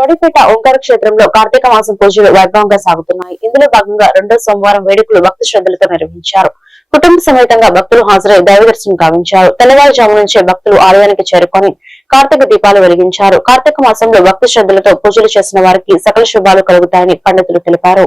జోడిపేట ఓంకార క్షేత్రంలో కార్తీక మాసం పూజలు వైభవంగా సాగుతున్నాయి. ఇందులో భాగంగా రెండో సోమవారం వేడుకలు భక్తి శ్రద్ధలతో నిర్వహించారు. కుటుంబ సమేతంగా భక్తులు హాజరై దైవ దర్శనం గావించారు. తెల్లవారుజాము నుంచే భక్తులు ఆలయానికి చేరుకొని కార్తీక దీపాలు వెలిగించారు. కార్తీక మాసంలో భక్తి శ్రద్ధలతో పూజలు చేసిన వారికి సకల శుభాలు కలుగుతాయని పండితులు తెలిపారు.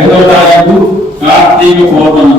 ఐదవ తారీఖు కార్తీక పౌర్ణమి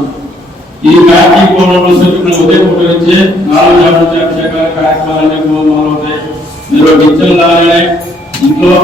ఈ కార్తీక పౌర్ణమి సూచన ఉదయం పూట నుంచి నాలుగు గంటల నుంచి అభిషేకాల కార్యక్రమాలన్నీ మొదలవుతాయి నిర్వహించాలనే ఇంట్లో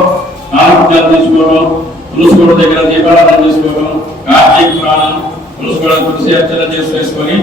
నాలుగు తీసుకోవడం తులుసుకోవడం దగ్గర దీపారాధన చేసుకోవడం కార్తీక పురాణం తులుసుకోవడం తులసి అర్చన చేసుకొని వేసుకొని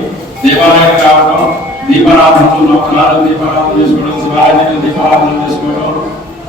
దేవాలయానికి రావడం దీపారాధనలో నాలుగు దీపారాధన చేసుకోవడం శివాలయానికి దీపారాధన చేసుకోవడం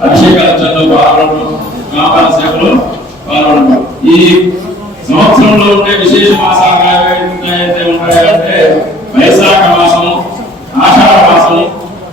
అభిషేక అర్చనలో పాల్గొనడం వ్యాపార సేవలో పాల్గొనడం. ఈ సంవత్సరంలో ఉండే విశేష మాసాలు ఏవైతే ఉంటాయంటే వైశాఖ మాసము ఆషాఢ మాసము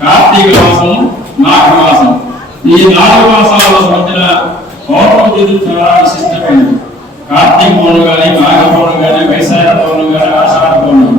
కార్తీక మాసము మాఘ మాసం ఈ నాలుగు మధ్యన పౌర్ణమి తిథి చాలా విశిష్టమైనది కార్తీక పౌర్ణమి కానీ మాఘ కానీ వైశాఖ పౌర్ణమి కానీ ఆషాఢ పౌర్ణమి.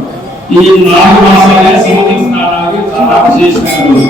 ఈ నాలుగు మాసాలే సముద్ర స్నానానికి చాలా విశేషమైనది రోజు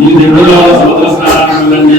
ఈ రెండులో సముద్ర స్నానానికి వెళ్ళండి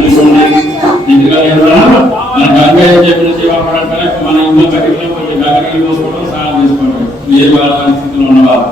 చేసుకోండి. మన గంగయ్య చెప్పిన మన ఇంట్లో కొంచెం గంగకి పోసుకోవడం స్నానం చేసుకోవడం ఏ వాళ్ళ పరిస్థితిలో ఉన్నవారు.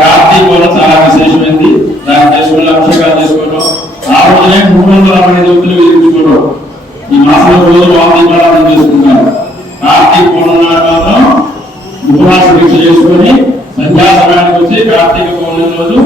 కార్తీక చాలా విశేషమైంది దాన్ని చేసుకుని అభిషేకాలు చేసుకోవడం ఆ రోజునే మూడు వందల అరవై జ్యోతులు వెలిగించుకోవడం ఈ మాసంలో రోజు వాళ్ళు దీపారాధన చేసుకుంటారు కార్తీక పౌర్ణం నాడు మాత్రం పూజ చేసుకుని చేసుకొని సంధ్యా సమయానికి వచ్చి కార్తీక పౌర్ణమి రోజు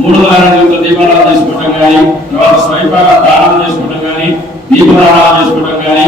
మూడు నారాయణ అరవై దీపారాధన చేసుకోవడం కానీ తర్వాత స్వయంపాక దానం చేసుకోవడం కానీ దీపారాధన చేసుకోవడం కానీ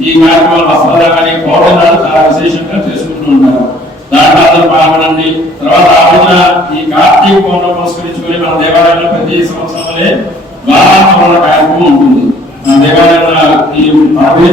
ఈ కార్యక్రమాలు వస్త్రాలు కానీ పౌర్ణమి చాలా విశేషంగా చేసుకుంటూ ఉంటారు. దాంట్లో అందరూ పాల్గొనండి. తర్వాత ఆ రోజున ఈ కార్తీక పౌర్ణమి పురస్కరించుకొని మన దేవాలయంలో ప్రతి సంవత్సరంలో వారాంతరంలో కార్యక్రమం ఉంటుంది. మన దేవాలయంలో ఈ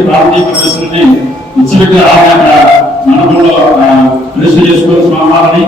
ప్రాంతీయ ప్రదర్శనని ఉత్సవిక ఆలయాల మండపంలో ప్రదర్శన చేసుకొని స్వామివారిని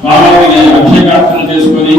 స్వామివారికి అభిషేకార్చన చేసుకొని